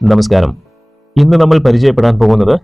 നമസ്കാരം. ഇന്ന് നമ്മൾ പരിചയപ്പെടാൻ പോകുന്നത്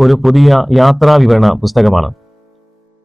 ഒരു പുതിയ യാത്രാ വിവരണ പുസ്തകമാണ്.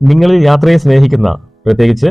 നിങ്ങളിൽ യാത്രയെ സ്നേഹിക്കുന്ന പ്രത്യേകിച്ച്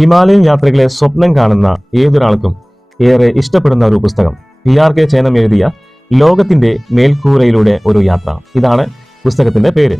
ഹിമാലയൻ യാത്രകളെ സ്വപ്നം കാണുന്ന ഏതൊരാൾക്കും ഏറെ ഇഷ്ടപ്പെടുന്ന ഒരു പുസ്തകം. പി ആർ കെ ചേനം എഴുതിയ ലോകത്തിന്റെ മേൽക്കൂരയിലൂടെ ഒരു യാത്ര. ഇതാണ് പുസ്തകത്തിന്റെ പേര്.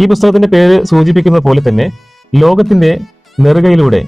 ഈ പുസ്തകത്തിന്റെ പേര് സൂചിപ്പിക്കുന്ന പോലെ തന്നെ ലോകത്തിന്റെ നെറുകയിലൂടെ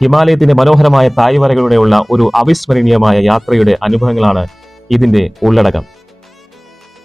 ഹിമാലയത്തിന്റെ മനോഹരമായ തായ്വരകളുടെയുള്ള ഒരു അവിസ്മരണീയമായ യാത്രയുടെ അനുഭവങ്ങളാണ് ഇതിന്റെ ഉള്ളടക്കം.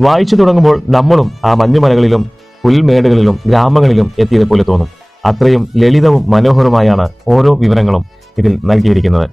വായിച്ചു തുടങ്ങുമ്പോൾ നമ്മളും ആ മഞ്ഞുമലകളിലും പുൽമേടുകളിലും ഗ്രാമങ്ങളിലും എത്തിയത് പോലെ തോന്നും. അത്രയും ലളിതവും മനോഹരവുമായാണ് ഓരോ വിവരങ്ങളും ഇതിൽ നൽകിയിരിക്കുന്നത്.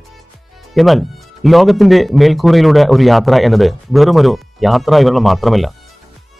എന്നാൽ ലോകത്തിന്റെ മേൽക്കൂരയിലൂടെ ഒരു യാത്ര എന്നത് വെറുമൊരു യാത്രാ വിവരണം മാത്രമല്ല.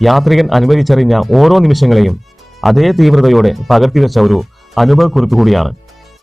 യാത്രികൻ അനുഭവിച്ചറിഞ്ഞ ഓരോ നിമിഷങ്ങളെയും അതേ തീവ്രതയോടെ പകർത്തിവെച്ച ഒരു അനുഭവക്കുറിപ്പ് കൂടിയാണ്.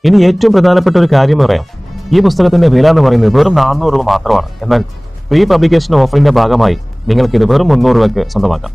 ഇനി ഏറ്റവും പ്രധാനപ്പെട്ട ഒരു കാര്യം പറയാം. ഈ പുസ്തകത്തിന്റെ വില എന്ന് പറയുന്നത് വെറും നാനൂറ് രൂപ മാത്രമാണ്. എന്നാൽ പ്രീ പബ്ലിക്കേഷൻ ഓഫറിന്റെ ഭാഗമായി നിങ്ങൾക്ക് ഇത് വെറും മുന്നൂറ് രൂപയ്ക്ക് സ്വന്തമാക്കാം.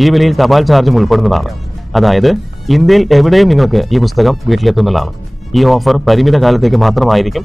ഈ വിലയിൽ തപാൽ ചാർജും ഉൾപ്പെടുന്നതാണ്. അതായത് ഇന്ത്യയിൽ എവിടെയും നിങ്ങൾക്ക് ഈ പുസ്തകം വീട്ടിലെത്തുന്നതാണ്. ഈ ഓഫർ പരിമിത കാലത്തേക്ക് മാത്രമായിരിക്കും.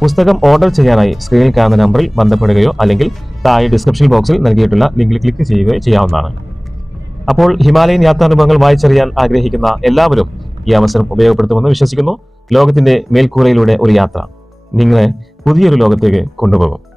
പുസ്തകം ഓർഡർ ചെയ്യാനായി സ്ക്രീനിൽ കാണുന്ന നമ്പറിൽ ബന്ധപ്പെടുകയോ അല്ലെങ്കിൽ താഴെ ഡിസ്ക്രിപ്ഷൻ ബോക്സിൽ നൽകിയിട്ടുള്ള ലിങ്കിൽ ക്ലിക്ക് ചെയ്യുകയോ ചെയ്യാവുന്നതാണ്. അപ്പോൾ ഹിമാലയൻ യാത്രാനുഭവങ്ങൾ വായിച്ചറിയാൻ ആഗ്രഹിക്കുന്ന എല്ലാവരും ഈ അവസരം ഉപയോഗപ്പെടുത്തുമെന്ന് വിശ്വസിക്കുന്നു. ലോകത്തിന്റെ മേൽക്കൂരയിലൂടെ ഒരു യാത്ര നിങ്ങളെ പുതിയൊരു ലോകത്തേക്ക് കൊണ്ടുപോകും.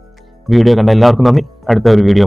വീഡിയോ കണ്ട എല്ലാവർക്കും നന്ദി. അടുത്ത ഒരു വീഡിയോ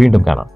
വീണ്ടും കാണാം.